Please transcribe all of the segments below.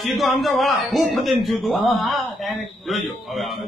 સીધું આમ તો વાળા હું ફતીને છું તું હા. હા ડાયરેક્ટ જોજો હવે આવે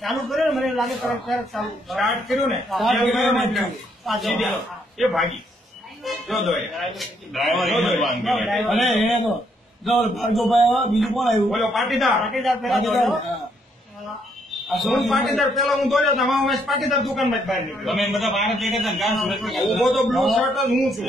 ચાલુ કર્યો ને મને લાગે તરત તરત ચાલુ. સ્ટાર્ટ કર્યું ને? એ. સીધી ભાગી. જો દો ડ્રાઈવર. અને એને તો. જો ભાર્ગવભાઈ આવ્યા બીજું કોણ આવ્યું? બોલો પાટીદાર. પાટીદાર પેલા પાટીદાર, દોડ્યો. હા. આ હું પાટીદાર પેલા હું દોડ્યો હવે પાટીદાર દુકાનમાં જ બહાર નીકળ્યો. તમે બધા બહાર જ? ઊભો તો બ્લુ શર્ટ જ હું છું.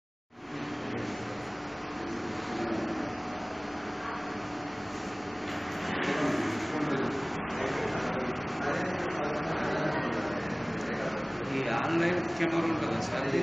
ఆన్లైన్ కెమెరా ఉంటుంది? సార్ ఇది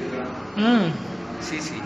సీసీ.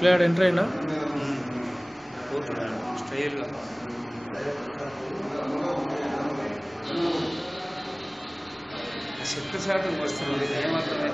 ప్లేయర్ ఎంటర్ అయినా పోతున్నాడు స్టైల్గా చెక్క శాతం వస్తుంది. ఏమాత్రమే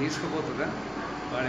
తీసుకుపోతుందా? వాడు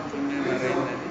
Fortuna, Reina de